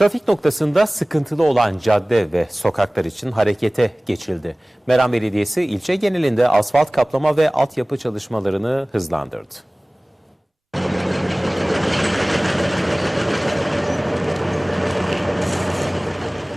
Trafik noktasında sıkıntılı olan cadde ve sokaklar için harekete geçildi. Meram Belediyesi ilçe genelinde asfalt kaplama ve altyapı çalışmalarını hızlandırdı.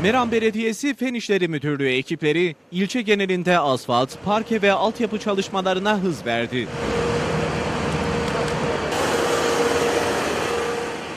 Meram Belediyesi Fen İşleri Müdürlüğü ekipleri ilçe genelinde asfalt, parke ve altyapı çalışmalarına hız verdi.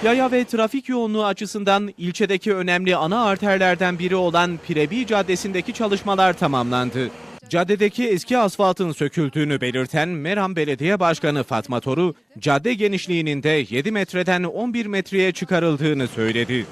Yaya ve trafik yoğunluğu açısından ilçedeki önemli ana arterlerden biri olan Pirebi Caddesi'ndeki çalışmalar tamamlandı. Caddedeki eski asfaltın söküldüğünü belirten Meram Belediye Başkanı Fatma Toru, cadde genişliğinin de 7 metreden 11 metreye çıkarıldığını söyledi.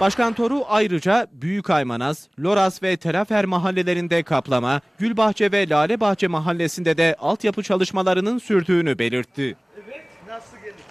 Başkan Toru ayrıca Büyük Aymanaz, Loras ve Telafer mahallelerinde kaplama, Gülbahçe ve Lalebahçe mahallesinde de altyapı çalışmalarının sürdüğünü belirtti. Evet, nasıl gelir?